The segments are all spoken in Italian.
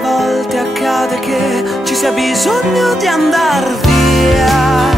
volte accade che ci sia bisogno di andar via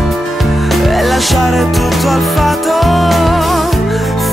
e lasciare tutto al fato,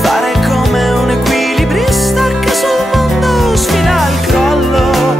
fare come un equilibrista che sul mondo sfila il crollo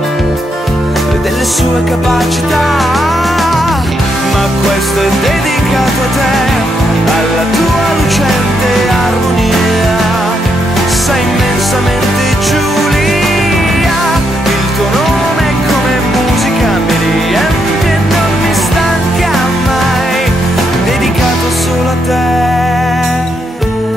delle sue capacità.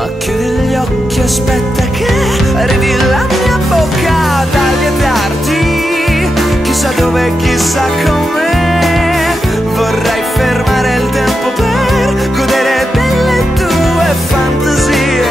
Ma chiudi gli occhi, aspetta che arrivi la mia bocca. Ad allietarti Chissà dove, chissà come. Vorrei fermare il tempo per godere delle tue fantasie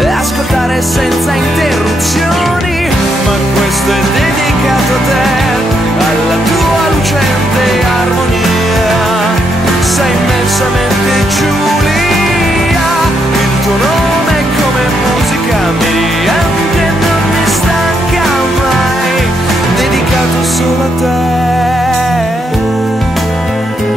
E ascoltare senza interruzioni